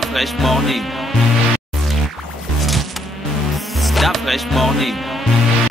Stop Fresh Morning. Stop Fresh Morning.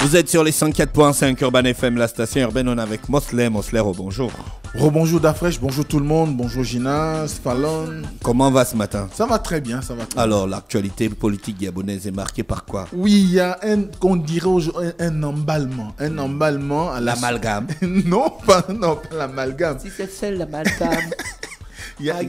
Vous êtes sur les 104.5 Urban FM, la station urbaine. On est avec Mosley. Mosley, oh, bonjour. Rebonjour Dafresh, bonjour tout le monde, bonjour Gina, Fallon. Comment va ce matin? Ça va très bien, ça va très Alors, l'actualité politique gabonaise est marquée par quoi? Oui, il y a un, qu'on dirait aujourd'hui, un, un emballement. Un emballement à la. L'amalgame. non, pas, non, pas l'amalgame. Si c'est celle l'amalgame. Il y, a,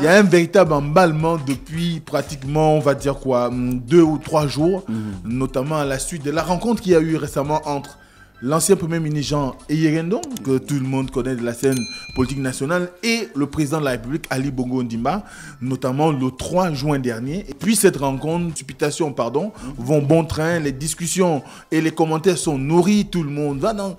il y a un véritable emballement depuis pratiquement, on va dire quoi, hum, deux ou trois jours, notamment à la suite de la rencontre qu'il y a eu récemment entre l'ancien Premier ministre Jean Eyerendo, que tout le monde connaît de la scène politique nationale, et le président de la République Ali Bongo Ondimba, notamment le 3 juin dernier. Et puis cette rencontre, supputation, pardon, vont bon train, les discussions et les commentaires sont nourris, tout le monde va dans,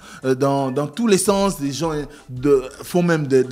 euh, dans, dans tous les sens, les gens de, font même de,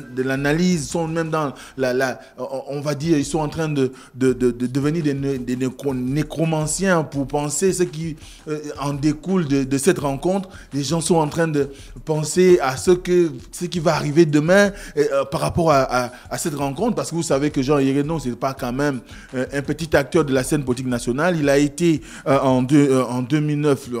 l'analyse, sont même dans la, la, on va dire, ils sont en train de, de, de, de devenir des, des nécro- nécromanciens pour penser ce qui euh, en découle de cette rencontre. Les gens sont en train de penser à ce, que, ce qui va arriver demain euh, par rapport à, cette rencontre, parce que vous savez que Jean Yerenon, c'est pas quand même euh, un petit acteur de la scène politique nationale. Il a été euh, en, deux- euh, en 2009, le-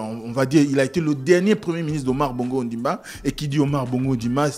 on va dire, il a été le dernier premier ministre d'Omar Bongo Ondimba, et qui dit Omar Bongo Ondimba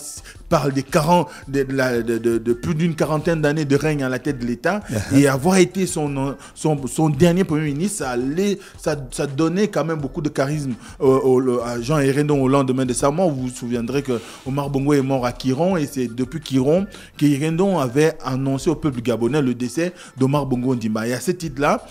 parle des 40, de, de plus d'une quarantaine d'années de règne à la tête de l'État, et avoir été son, son, son dernier premier ministre, ça, allait, ça, ça donnait quand même beaucoup de charisme au- au- à Jean Hérendon au lendemain de sa mort. Vous vous souviendrez que Omar Bongo est mort à Quiron, et c'est depuis Quiron que Hérendon avait annoncé au peuple gabonais le décès d'Omar Bongo Ondimba. Et à ce titre-là,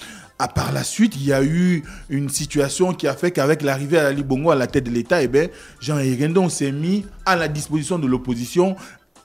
par la suite, il y a eu une situation qui a fait qu'avec l'arrivée à Ali Bongo à la tête de l'État, eh ben, Jean Hérendon s'est mis à la disposition de l'opposition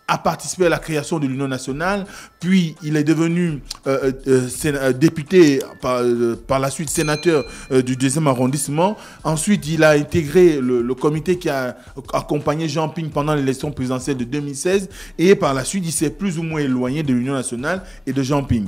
a participé à la création de l'Union nationale, puis il est devenu euh, euh, euh, député, par, par la suite sénateur du deuxième arrondissement. Ensuite, il a intégré le, comité qui a accompagné Jean Ping pendant l'élection présidentielle de 2016, et par la suite, il s'est plus ou moins éloigné de l'Union nationale et de Jean Ping.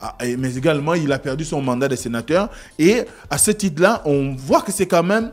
Ah, et- mais également, il a perdu son mandat de sénateur. Et à ce titre-là, on voit que c'est quand même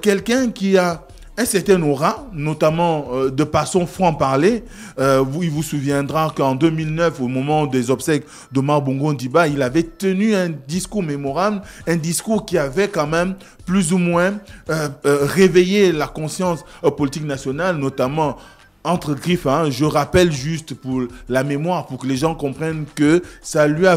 quelqu'un qui a un certain aura, notamment euh, de par son franc-parler. Euh, il vous souviendra qu'en 2009, au moment des obsèques d'Omar Bongo Ndiba, il avait tenu un discours mémorable, un discours qui avait quand même plus ou moins euh, réveillé la conscience politique nationale, notamment entre griffes, hein, je rappelle juste pour la mémoire, pour que les gens comprennent que ça lui a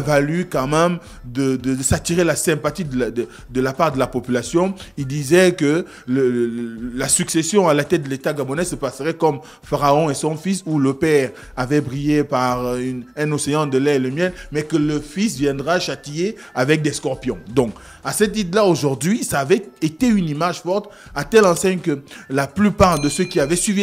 valu quand même de, de, de s'attirer la sympathie de la, de, de la part de la population. Il disait que le, la succession à la tête de l'État gabonais se passerait comme Pharaon et son fils, où le père avait brillé par une- un océan de lait et le miel, mais que le fils viendra châtier avec des scorpions. Donc, à ce titre-là, aujourd'hui, ça avait été une image forte, à telle enseigne que la plupart de ceux qui avaient suivi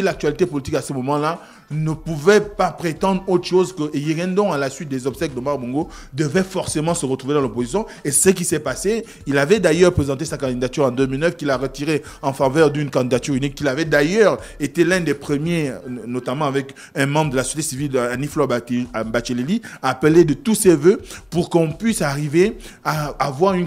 l'actualité politique à ce moment-là ne pouvaient pas prétendre autre chose que Yerendon, à la suite des obsèques de Bongo, devait forcément se retrouver dans l'opposition. Et ce qui s'est passé, il avait d'ailleurs présenté sa candidature en 2009, qu'il a retiré en faveur d'une candidature unique, qu'il avait d'ailleurs été l'un des premiers, notamment avec un membre de la société civile, Aniflo Bacheleli, à appeler de tous ses voeux pour qu'on puisse arriver à avoir une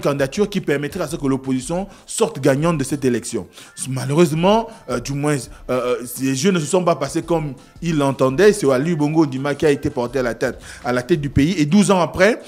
candidature qui permettrait à ce que l'opposition sorte gagnante de cette élection. Malheureusement, euh, du moins, euh, euh, les jeux ne se sont pas passés comme l'entendaient. C'est Ali Bongo Dima qui a été porté à la tête, à la tête du pays. Et 12 ans après,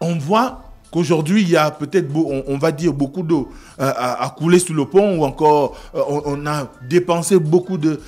on voit qu'aujourd'hui, il y a peut-être, on, va dire, beaucoup d'eau euh, à, couler sous le pont ou encore euh, on, a dépensé beaucoup de,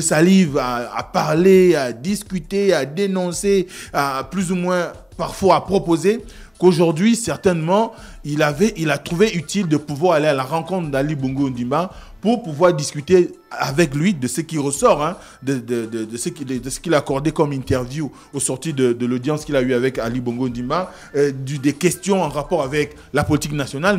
salive à, parler, à discuter, à dénoncer, à plus ou moins parfois à proposer qu'aujourd'hui, certainement, il, avait, il a trouvé utile de pouvoir aller à la rencontre d'Ali Bongo Ndimba pour pouvoir discuter avec lui de ce qui ressort, hein, de, de, ce qu'il a accordé comme interview au sorti de, l'audience qu'il a eu avec Ali Bongo Ndimba, euh, des questions en rapport avec la politique nationale,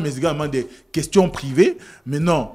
mais également des questions privées. Mais non,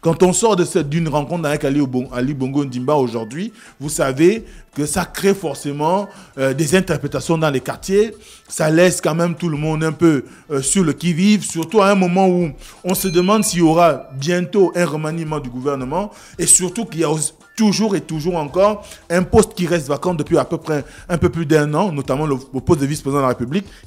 quand on sort d'une rencontre avec Ali, Ali Bongo Ndimba aujourd'hui, vous savez que ça crée forcément euh, des interprétations dans les quartiers. Ça laisse quand même tout le monde un peu euh, sur le qui-vive, surtout à un moment où on se demande s'il y aura bientôt un remaniement du gouvernement et surtout qu'il y a toujours et toujours encore un poste qui reste vacant depuis à peu près un peu plus d'un an, notamment le, poste de vice-président de la République,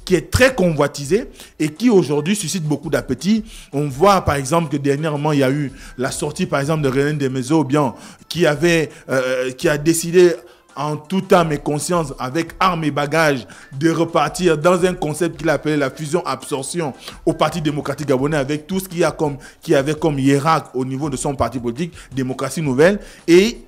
qui est très convoitisé et qui aujourd'hui suscite beaucoup d'appétit. On voit par exemple que dernièrement il y a eu la sortie par exemple de René Desmaisons, bien euh, qui a décidé en tout âme et conscience, avec armes et bagages, de repartir dans un concept qu'il appelait la fusion-absorption au Parti démocratique gabonais, avec tout ce qu'il y a comme, qui avait comme hiérarque au niveau de son parti politique, Démocratie Nouvelle. Et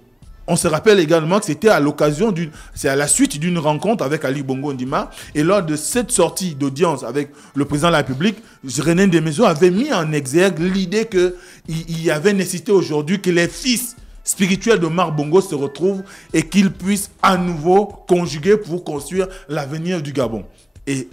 on se rappelle également que c'était à l'occasion d'une, c'est à la suite d'une rencontre avec Ali Bongo Ndima. Et lors de cette sortie d'audience avec le président de la République, René Desmaisons avait mis en exergue l'idée qu'il y avait nécessité aujourd'hui que les fils spirituel de Mar Bongo se retrouve et qu'il puisse à nouveau conjuguer pour construire l'avenir du Gabon. Et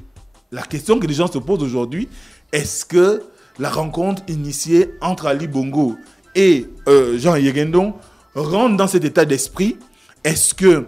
la question que les gens se posent aujourd'hui, est-ce que la rencontre initiée entre Ali Bongo et euh, Jean Yegendon rentre dans cet état d'esprit? Est-ce que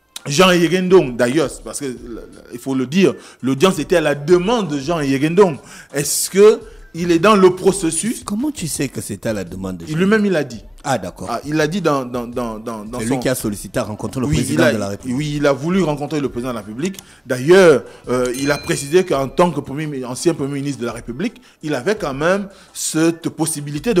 Jean Yegendong, d'ailleurs, parce qu'il faut le dire, l'audience était à la demande de Jean Yegendong. Est-ce que il est dans le processus? Comment tu sais que c'était à la demande de Lui-même, il a dit. Ah, d'accord. Ah, il a dit dans, dans, dans, dans, C'est lui qui a sollicité à rencontrer le président de la République. Oui, il a voulu rencontrer le président de la République. D'ailleurs, euh, il a précisé qu'en tant que premier, ancien Premier ministre de la République, il avait quand même cette possibilité de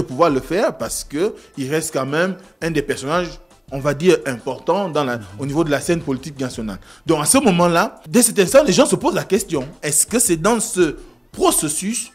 pouvoir le faire parce qu'il reste quand même un des personnages on va dire, importants dans la, au niveau de la scène politique nationale. Donc à ce moment-là, dès cet instant, les gens se posent la question, est-ce que c'est dans ce processus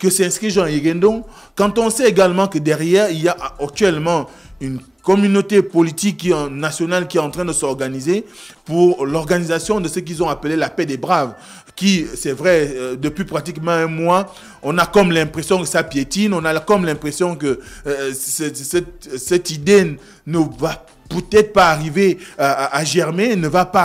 que s'inscrit Jean Yegendon, quand on sait également que derrière, il y a actuellement une communauté politique nationale qui est en train de s'organiser pour l'organisation de ce qu'ils ont appelé la paix des braves, qui, c'est vrai, euh, depuis pratiquement un mois, on a comme l'impression que ça piétine, on a comme l'impression que euh, cette, idée ne va peut-être pas arriver à, germer, ne va pas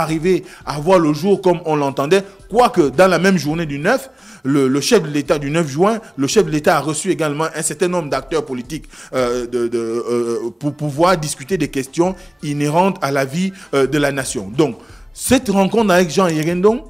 arriver à voir le jour comme on l'entendait, quoique dans la même journée du 9, le, chef de l'État du 9 juin, le chef de l'État a reçu également un certain nombre d'acteurs politiques euh, pour pouvoir discuter des questions inhérentes à la vie de la nation. Donc, cette rencontre avec Jean Yerendon,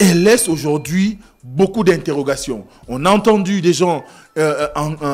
elle laisse aujourd'hui beaucoup d'interrogations. On a entendu des gens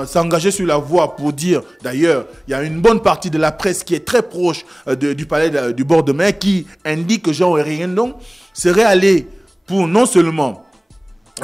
s'engager sur la voie pour dire, d'ailleurs, il y a une bonne partie de la presse qui est très proche du palais du bord de mer qui indique que Jean Yerendon serait allé pour non seulement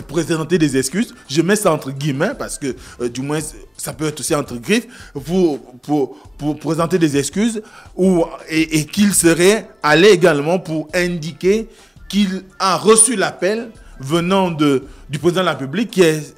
présenter des excuses. Je mets ça entre guillemets parce que euh, du moins ça peut être aussi entre griffes pour, présenter des excuses ou, et, qu'il serait allé également pour indiquer qu'il a reçu l'appel venant de, du président de la République qui est,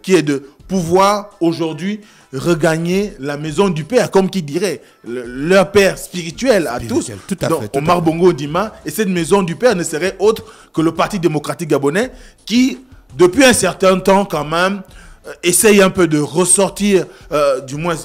qui est de pouvoir aujourd'hui regagner la maison du Père, comme qui dirait, leur Père spirituel à tous. Tout à fait, Omar Bongo Dima. Et cette maison du Père ne serait autre que le Parti démocratique gabonais qui, depuis un certain temps quand même, euh, essaye un peu de ressortir, euh, du moins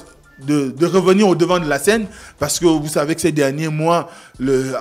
de, revenir au devant de la scène, parce que vous savez que ces derniers mois,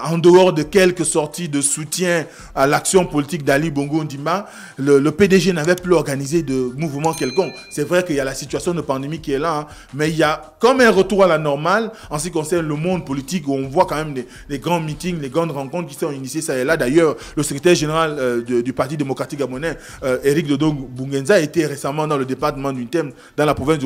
en dehors de quelques sorties de soutien à l'action politique d'Ali Bongo Ndima, le, PDG n'avait plus organisé de mouvement quelconque. C'est vrai qu'il y a la situation de pandémie qui est là, hein, mais il y a comme un retour à la normale en ce qui concerne le monde politique, où on voit quand même des, grands meetings, les grandes rencontres qui sont initiées ça et là. D'ailleurs, le secrétaire général euh, du Parti démocratique gabonais, euh, Eric Dodong Bungenza, a été récemment dans le département du thème, dans la province du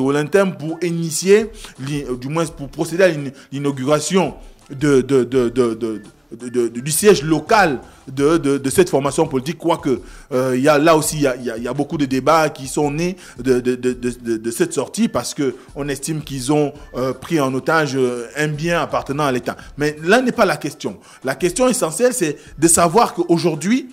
Wolin-Thème, pour initier, du moins pour procéder à l'inauguration de, de, de, du siège local de, cette formation politique, quoique euh, y a, là aussi il y a, y a, beaucoup de débats qui sont nés de, cette sortie parce qu'on estime qu'ils ont euh, pris en otage euh, un bien appartenant à l'État. Mais là n'est pas la question. La question essentielle, c'est de savoir qu'aujourd'hui,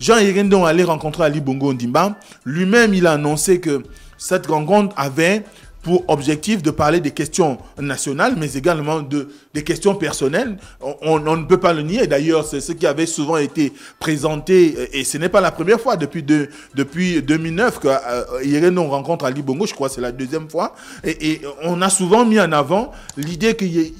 Jean Yerendon allait rencontrer Ali Bongo Ndimba. Lui-même, il a annoncé que cette rencontre avait pour objectif de parler des questions nationales, mais également de, des questions personnelles. On, ne peut pas le nier. D'ailleurs, c'est ce qui avait souvent été présenté, et ce n'est pas la première fois depuis, de, depuis 2009 que euh, rencontre Ali Bongo, je crois que c'est la deuxième fois, et, on a souvent mis en avant l'idée qu'il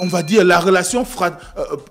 on va dire, la relation euh,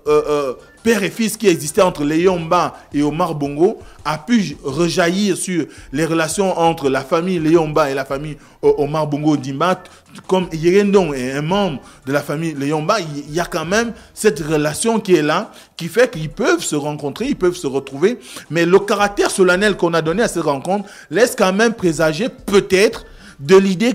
euh, euh, père et fils qui existait entre Léomba et Omar Bongo a pu rejaillir sur les relations entre la famille Léomba et la famille Omar Bongo Dimba. Comme Yerendon est un membre de la famille Léomba, il y a quand même cette relation qui est là, qui fait qu'ils peuvent se rencontrer, ils peuvent se retrouver. Mais le caractère solennel qu'on a donné à cette rencontre laisse quand même présager peut-être de l'idée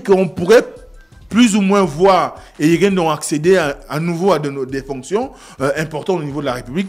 qu'on pourrait plus ou moins voir et ils ont accédé à, nouveau à des fonctions euh, importantes au niveau de la République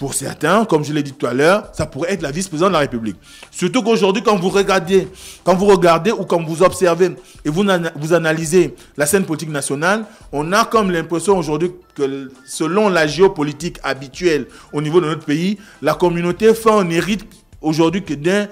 Pour certains, comme je l'ai dit tout à l'heure, ça pourrait être la vice-présidente de la République. Surtout qu'aujourd'hui, quand vous regardez, quand vous regardez ou quand vous observez et vous, analysez la scène politique nationale, on a comme l'impression aujourd'hui que selon la géopolitique habituelle au niveau de notre pays, la communauté fait un hérite aujourd'hui que d'un,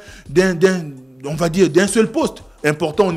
on va dire, d'un seul poste important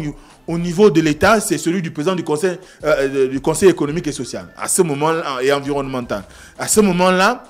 au niveau de l'État, c'est celui du président du Conseil, euh, du Conseil économique et social, à ce moment-là, et environnemental. À ce moment-là,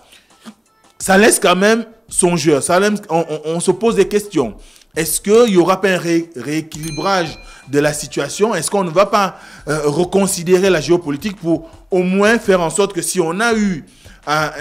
ça laisse quand même songeur. Ça on, se pose des questions. Est-ce qu'il y aura pas un rééquilibrage de la situation? Est-ce qu'on ne va pas euh, reconsidérer la géopolitique pour au moins faire en sorte que si on a eu à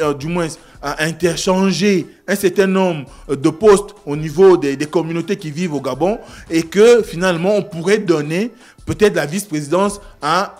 euh, du moins à interchanger un certain nombre de postes au niveau des, des, communautés qui vivent au Gabon et que finalement on pourrait donner peut-être la vice-présidence à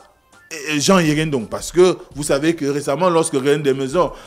Jean Yerendong, parce que vous savez que récemment, lorsque Rien des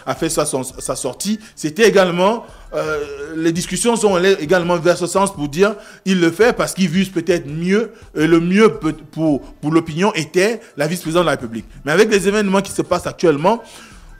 a fait sa, sa sortie, c'était également, euh, les discussions sont allées également vers ce sens pour dire, il le fait parce qu'il vise peut-être mieux, et le mieux pour, pour l'opinion était la vice-présidente de la République. Mais avec les événements qui se passent actuellement,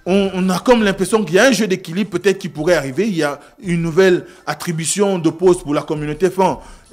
on, a comme l'impression qu'il y a un jeu d'équilibre peut-être qui pourrait arriver. Il y a une nouvelle attribution de poste pour la communauté.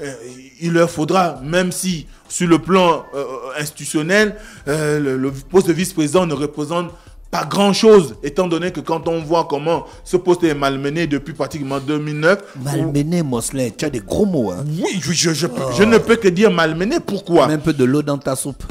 Euh, il leur faudra, même si sur le plan euh, institutionnel, euh, le, poste de vice-président ne représente pas grand-chose, étant donné que quand on voit comment ce poste est malmené depuis pratiquement 2009... Malmené, Mosley, tu as des gros mots. Hein. Oui, je, je, ne peux que dire malmené. Pourquoi? Mets un peu de l'eau dans ta soupe.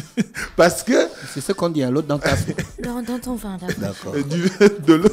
Parce que... C'est ce qu'on dit, hein, l'eau dans ta soupe. dans ton vin, d'accord. de l'eau.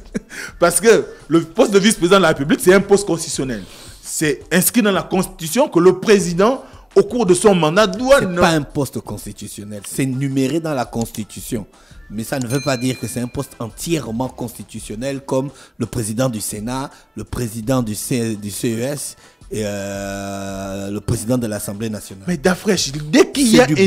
Parce que le poste de vice-président de la République, c'est un poste constitutionnel. C'est inscrit dans la Constitution que le président au cours de son mandat doit... Ce n'est pas un poste constitutionnel, c'est numéré dans la Constitution mais ça ne veut pas dire que c'est un poste entièrement constitutionnel comme le président du Sénat, le président du, CES et euh, le président de l'Assemblée nationale. Mais d'afresh, dès qu'il y a du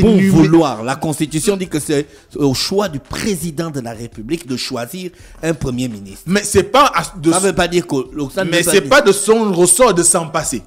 bon vouloir, la Constitution dit que c'est au choix du président de la République de choisir un premier ministre. Mais c'est pas de ça veut pas dire que mais c'est pas, de son ressort de s'en passer.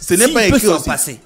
Ce n'est pas écrit peut s'en passer.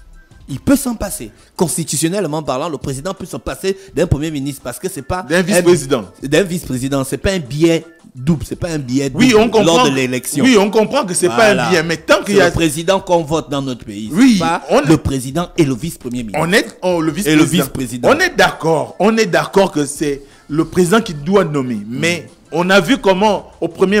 Il peut s'en passer. Constitutionnellement parlant, le président peut s'en passer d'un premier ministre parce que c'est pas d'un vice-président. D'un vice-président, c'est pas un billet double, c'est pas un billet double oui, on comprend, lors de l'élection. Oui, on comprend que c'est pas un billet, mais tant qu'il y a le président qu'on vote dans notre pays, oui, pas le président et le vice-premier ministre. On est le vice-président. on est d'accord, on est d'accord que c'est le président qui doit nommer, mais on a vu comment au premier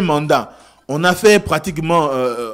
mandat, on a fait pratiquement euh,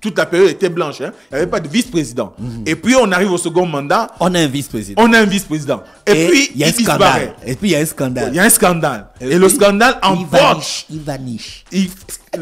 toute la période était blanche. Hein. Il n'y avait pas de vice-président. Mhm. Et puis, on arrive au second mandat. On a un vice-président. On a un vice-président. Et, puis, il y a un scandale. Et puis, il y a un scandale. Il y a un scandale. Et, le scandale emporte. Il vaniche.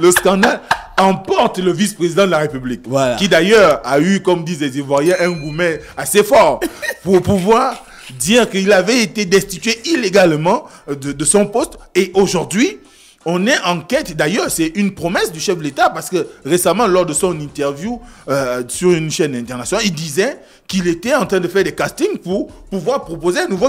le, scandale emporte le vice-président de la République. Qui d'ailleurs a eu, comme disent les Ivoiriens, un gourmet assez fort pour pouvoir dire qu'il avait été destitué illégalement de, de son poste. Et aujourd'hui, on est en quête, d'ailleurs, c'est une promesse du chef de l'État parce que récemment, lors de son interview euh, sur une chaîne internationale, il disait qu'il était en train de faire des castings pour pouvoir proposer un nouveau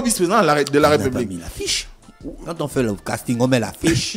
vice-président de la, de la République. mis l'affiche. Quand on fait le casting, on met l'affiche.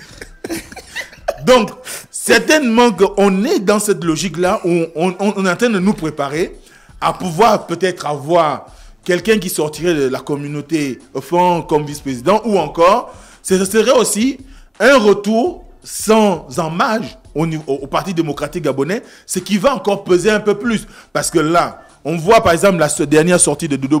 Donc, certainement qu'on est dans cette logique-là où on, on, est en train de nous préparer à pouvoir peut-être avoir quelqu'un qui sortirait de la communauté fond comme vice-président ou encore, ce serait aussi un retour sans emmage au, au, Parti démocratique gabonais, ce qui va encore peser un peu plus. Parce que là, on voit par exemple la dernière sortie de Dodo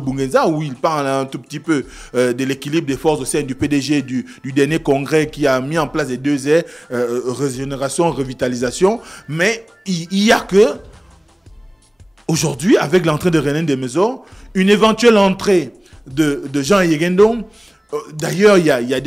Bungenza où il parle un tout petit peu euh, de l'équilibre des forces au sein du PDG du, dernier congrès qui a mis en place les deux airs, euh, régénération, revitalisation. Mais il y, a que, aujourd'hui, avec l'entrée de René Desmaisons, une éventuelle entrée de, de Jean Yegendong D'ailleurs, il y a,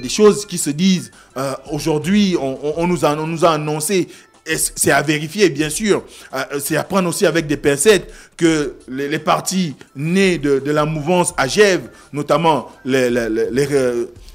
des choses qui se disent. Euh, aujourd'hui, on, nous a, nous a annoncé, c'est à vérifier bien sûr, euh, c'est à prendre aussi avec des pincettes que les, partis nés de, la mouvance AGEV, notamment les, les,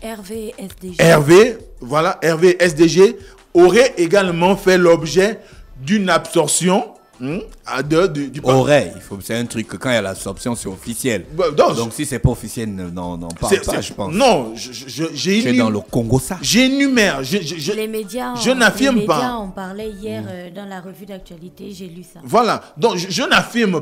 RV, SDG. RV, voilà, RV, SDG, auraient également fait l'objet d'une absorption Hmm? À deux, du, du Oreille, c'est un truc que quand il y a l'absorption, c'est officiel. Bah, donc, si c'est pas officiel, non, non, pas, pas je pense. Non, j'ai C'est dans le Congo ça. J'énumère. les médias. Je n'affirme pas. Les médias en parlait hier euh, dans la revue d'actualité. J'ai lu ça. Voilà. Donc je, n'affirme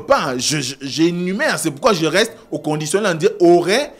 pas. J'énumère. C'est pourquoi je reste au conditionnel en dire aurait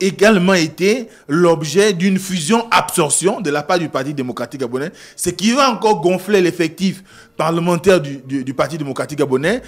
également été l'objet d'une fusion-absorption de la part du Parti démocratique gabonais, ce qui va encore gonfler l'effectif parlementaire du, Parti démocratique gabonais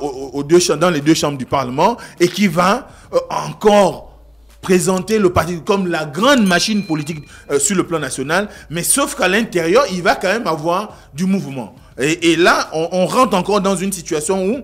aux, deux, dans les deux chambres du Parlement et qui va euh, encore présenter le parti comme la grande machine politique euh, sur le plan national, mais sauf qu'à l'intérieur, il va quand même avoir du mouvement. Et, là, on, on, rentre encore dans une situation où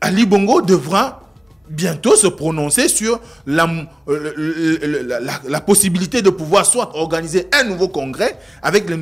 Ali Bongo devra bientôt se prononcer sur la, euh, la, possibilité de pouvoir soit organiser un nouveau congrès avec les,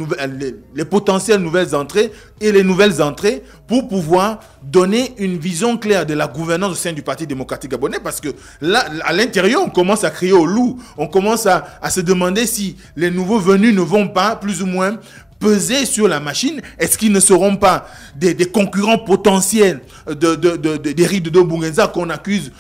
les, potentielles nouvelles entrées et les nouvelles entrées pour pouvoir donner une vision claire de la gouvernance au sein du Parti démocratique gabonais parce que là, à l'intérieur, on commence à crier au loup, on commence à, à se demander si les nouveaux venus ne vont pas plus ou moins peser sur la machine Est-ce qu'ils ne seront pas des, concurrents potentiels de, de, de, de qu'on accuse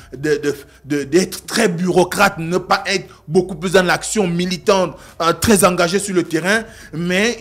d'être très bureaucrate, ne pas être beaucoup plus dans l'action militante, euh, très engagé sur le terrain, mais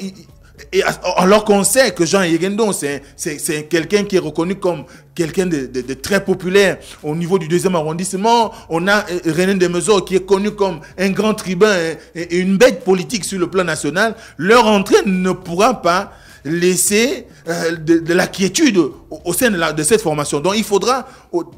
et alors qu'on sait que Jean Yegendon, c'est quelqu'un qui est reconnu comme quelqu'un de, très populaire au niveau du deuxième arrondissement. On a euh, René Demezor qui est connu comme un grand tribun et, une bête politique sur le plan national. Leur entrée ne pourra pas laisser euh, de, la quiétude au, sein de, cette formation. Donc il faudra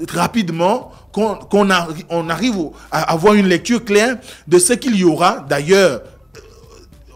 rapidement qu'on arrive à avoir une lecture claire de ce qu'il y aura. D'ailleurs,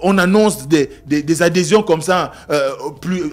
on annonce des, adhésions comme ça euh, euh,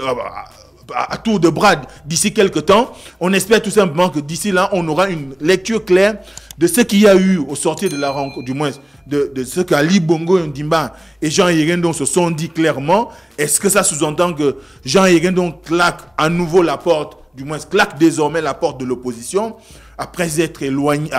à, tour de bras d'ici quelques temps. On espère tout simplement que d'ici là, on aura une lecture claire de ce qu'il y a eu au sortir de la rencontre, du moins de, ce qu'Ali Bongo Ndimba et Jean Yegendon se sont dit clairement. Est-ce que ça sous-entend que Jean Yegendon claque à nouveau la porte, du moins claque désormais la porte de l'opposition? Après être éloigné,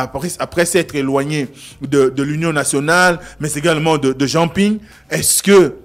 s'être éloigné de, l'Union nationale, mais également de, Jean Ping, est-ce que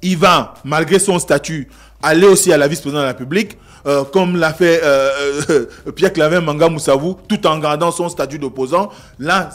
il va, malgré son statut, aller aussi à la vice-présidence de la République euh, comme l'a fait euh, euh, Pierre Clavin Manga Moussavou, tout en gardant son statut d'opposant. Là,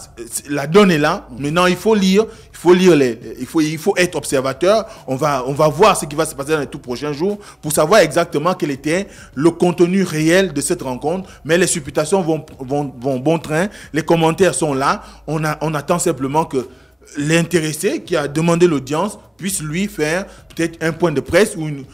la donne est là. Maintenant, il faut lire, il faut lire les, il faut, il faut être observateur. On va, on va voir ce qui va se passer dans les tout prochains jours pour savoir exactement quel était le contenu réel de cette rencontre. Mais les supputations vont, vont, vont bon train. Les commentaires sont là. On, a, on attend simplement que l'intéressé qui a demandé l'audience puisse lui faire peut-être un point de presse ou une,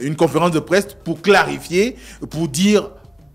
une, conférence de presse pour clarifier, pour dire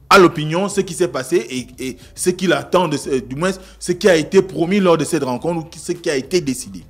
à l'opinion ce qui s'est passé et, ce qu'il attend, de, du moins ce qui a été promis lors de cette rencontre ou ce qui a été décidé.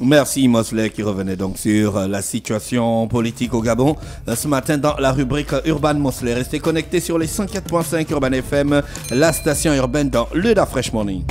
Merci Mosley qui revenait donc sur la situation politique au Gabon euh, ce matin dans la rubrique Urban Mosley. Restez connectés sur les 104.5 Urban FM, la station urbaine dans le Da Fresh Morning.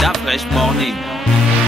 Dapresh Morning.